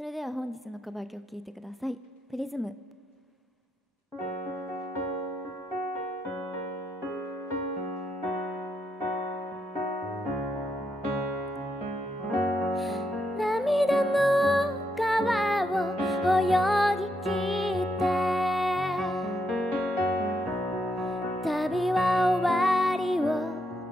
それでは本日のカバー曲を聴いてください「プリズム」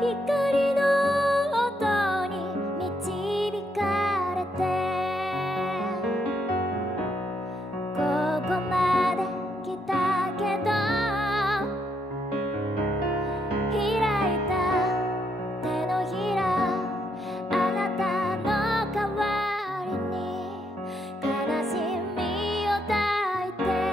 光の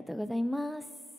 がとうございます。